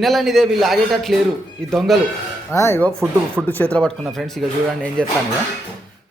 తినాలని ఇదే వీళ్ళు ఆగేటట్లేరు ఈ దొంగలు. ఇగో ఫుడ్ ఫుడ్ చేతిలో పట్టుకున్న ఫ్రెండ్స్ ఇక చూడండి ఏం చేస్తాను ఇక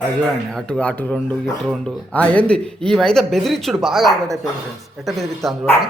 అది చూడండి అటు అటు రెండు ఇటు రెండు. ఏంది? ఇవైతే బెదిరించుడు బాగా అలవాటు అయిపోయింది ఫ్రెండ్స్. ఎట్ట బెదిరిస్తాను చూడండి.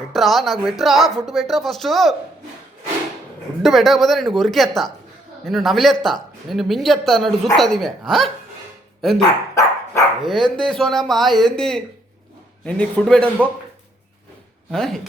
పెట్టరా నాకు పెట్టరా ఫుడ్ పెట్టరా ఫస్ట్? ఫుడ్ పెట్టకపోతే నిన్ను గొరికేస్తా నిన్ను నమిలేస్తా నిన్ను మింగేస్తా అన్నట్టు చూస్తుంది ఇవే ఏంది? ఏంది సోనమ్మ ఏంది? నేను నీకు ఫుడ్ పెట్టాను పో.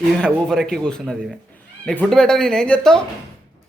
ఈమె ఊపర్ ఎక్కి కూర్చున్నది ఈమె. నీకు ఫుడ్ పెట్టా నేను ఏం చేస్తావు?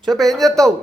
చెప్పు ఏం చేస్తావు.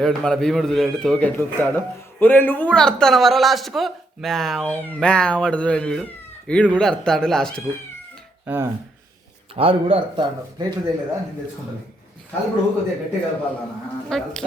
ఏమిటి మన భీముడు చూడండి తోక ఎట్లా ఊపుతాడు. ఒరే నువ్వు కూడా అర్థాను వర లాస్ట్కు? మ్యావ్ మ్యావ్ చూడండి వీడు. వీడు కూడా అర్థాడు లాస్ట్కు. ఆడు కూడా అర్థాడు ప్లేట్లు తెలియదా నేను తెచ్చుకుంటాను కలుపుడు కొద్దిగా గట్టిగా కలపాలన్నా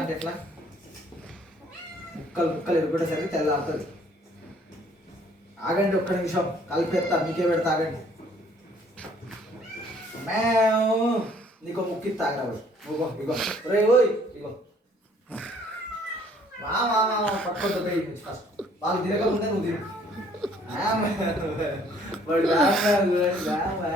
అంటే ఎట్లా? ముక్కలు ముక్కలు ఎరుగుపడేసరికి తెల్లారుతుంది. ఆగండి ఒక్క నిమిషం. కలిపేస్తా మీకే పెడతా ఆగండి. మేవ్ నీకో ముక్కి తాగరాడు ఇగో ఇగో రే ఓయ్ ఇగో మా మా పట్టుకుంటూ పోయి ఫస్ట్ వాళ్ళు తిరగకుంటే నువ్వు తిరుగు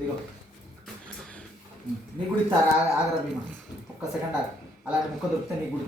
ఇగో నీ గుడి ఇస్తా ఆగరా భీమా ఒక్క సెకండ్ ఆగ. అలాంటి ముక్క దొరికితే నీ గుడి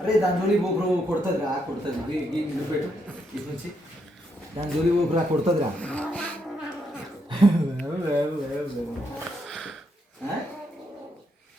అరే దాని జోలి పోకురు కొడుతుంది రా కొడుతుంది. గీ నిలబెట్టు ఇటు నుంచి. దాని జోలి పోకురా కొడుతుంది రా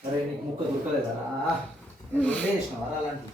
అరే నీకు ముక్క దొరకలేదా రా నేను రెండే వరా అలాంటి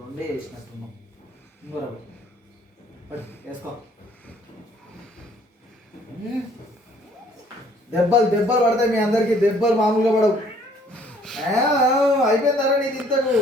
రెండే వేసినట్టున్నాం ఇంకో రా పట్టు వేసుకో. దెబ్బలు దెబ్బలు పడతాయి మీ అందరికి. దెబ్బలు మామూలుగా పడవు. అయిపోయిందరా నీకు ఇంతకు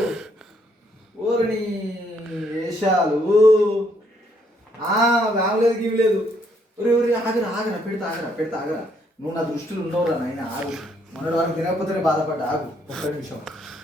ఊరు నీ వేషాలు. రావలేదు గివ్వలేదు. ఒరే ఒరే ఆగరా ఆగరా పెడతా ఆగరా పెడతా ఆగరా. నువ్వు నా దృష్టిలో ఉండవురా నాయన? ఆగు. మొన్నటి వారికి తినకపోతేనే బాధపడ్డా? ఆగు. ఒక్క నిమిషం.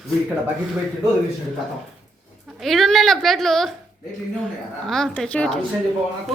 వీడు ఇక్కడ బకెట్ పెట్టిండో వదిలేసినాడు కథం ఈడున్నాయి నా ప్లేట్లు. రేట్లు ఇన్నే ఉన్నాయా? తెచ్చి ఆ విషయం చెప్పవా నాకు?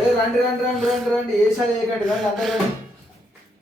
ఏ రండి రండి రండి రండి రండి. ఏసాలు వేయకండి రండి అందరు రండి.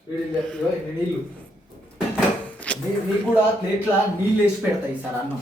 వీడి నీళ్ళు నీ- నీకు కూడా ప్లేట్ల నీళ్ళు వేసి పెడతాయి ఈసారి అన్నం.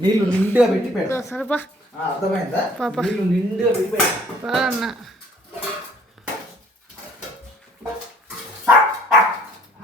నీళ్ళు నిండుగా పెట్టి పెడతా. సరేపా అర్థమైందా. నీళ్ళు నిండుగా పెట్టి పెడతా బా అన్న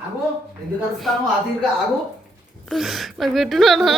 ఆగు ఎందుకు అరుస్తాను ఆ తీరుగా ఆగు. నాకు పెట్టున్నాను?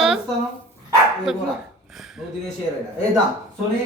నువ్వు తినేసేయరా ఏదా సోని.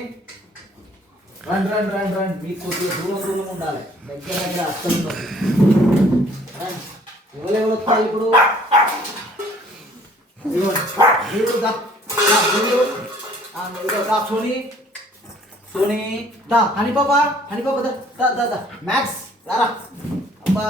రండి రండి రండి రండి. మీకు కొద్దిగా దూరం దూరం ఉండాలి. దగ్గర దగ్గర రండి. ఎవరు ఎవరు వస్తారు ఇప్పుడు? సోని. సోని దా హనీ పాప హనీ పాప దా దా దా. మ్యాక్స్ రారా. అబ్బా.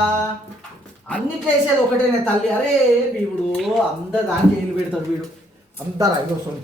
అన్ని వేసేది ఒకటేనే తల్లి అరే వీడు అంత దానికి ఏళ్ళు పెడతాడు వీడు అంతా ఇదిగో వస్తుంది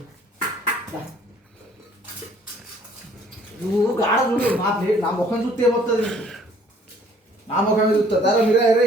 నువ్వు గాడ చూడు నా ప్లేట్ నా ముఖం చూస్తే ఏమవుతుంది నా ముఖమే చూస్తుంది దారా మీరా రే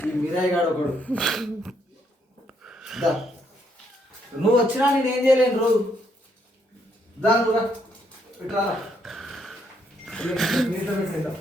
ఈ మీరాయి గాడు ఒకడు దా నువ్వు వచ్చినా నేను ఏం చేయలేను రోజు దాని కూడా పెట్టరా మీతో పెట్టేద్దాం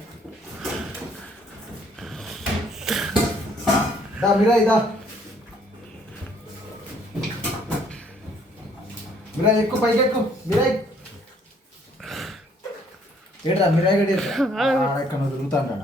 దా మీరాయి దా మీరాయి ఎక్కువ పైకి ఎక్కువ. మీరాయి ఏంట్రా మీరాయి గడి ఎక్కడ తిరుగుతాను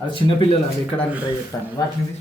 అది చిన్నపిల్లలు అవి ఎక్కడానికి ట్రై చేస్తాను. వాటిని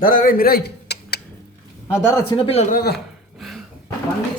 దరా రే మీరాయి ఆ దరా చిన్నపిల్లలు రా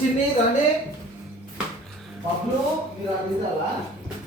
చిన్ని రండి. పప్పులు మీరు అడుగుతారా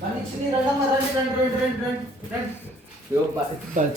బండి చిన్ని రండమ్మా రండి రండి రండి రండి రండి రండి.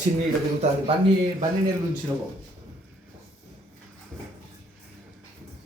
చిన్ని ఇక్కడ తిరుగుతుంది. బండి బండి నేను ఉంచినవు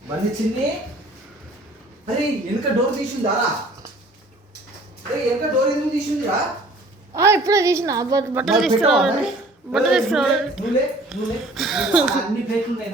బండి చిన్ని. అరే వెనక డోర్ తీసిందారా అరే వెనక డోర్ ఎందుకు తీసిందిరా? ఆ, ఇప్పుడే తీసిన. బట్- బట్టలు తీసుకురావాలని బట్టలు నువ్వులే. అన్ని ప్లేట్లు ఉన్నాయి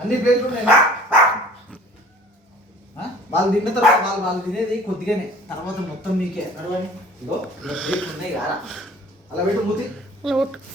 అన్ని ప్లేట్లు ఉన్నాయి? వాళ్ళు తిన్న తర్వాత వాళ్ళు వాళ్ళు తినేది కొద్దిగానే. తర్వాత మొత్తం మీకే. నడవండి ఇగో ఇలా ప్లేట్లు ఉన్నాయి కదా అలా పెట్టు మూతి.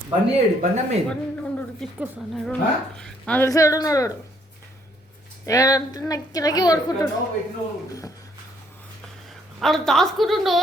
బన్నీ ఏడు బండి ఉండు, తీసుకొస్తాను? నాకు తెలిసి ఏడున్నాడు ఏడంటే నక్కి నక్కి పడుకుంటాడు. ఆడ దాచుకుంటుండు.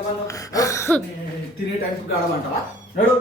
అమ్మ. తినే టైంకి కాడమంటావా నడు.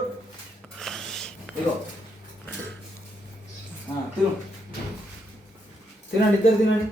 ఇగో తిను. తినండి ఇద్దరు తినండి.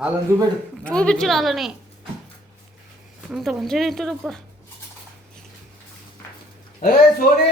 వాళ్ళని చూపెట్టు. చూపించు వాళ్ళని. అంత మంచిగా అబ్బా. ఏ సోనీ!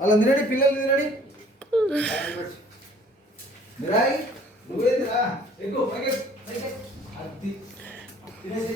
వాళ్ళని తినండి పిల్లలు తినండి. మిరాయి నువ్వేందిరా? ఎక్కువ పైకి తినేసి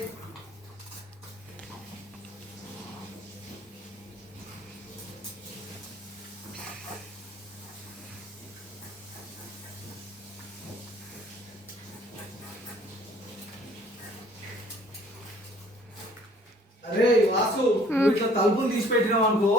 అరే వాసు నువ్వు ఇట్లా తలుపులు తీసి పెట్టినావు అనుకో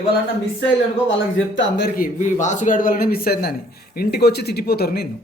ఎవరన్నా మిస్ అయ్యారు అనుకో వాళ్ళకి చెప్తా అందరికి. ఈ వాసు గడి వల్లనే మిస్ అయిందని ఇంటికి వచ్చి తిట్టిపోతారు నిన్ను.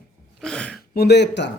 ముందే చెప్తాను.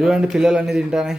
చూడండి పిల్లలు అన్ని తింటానే.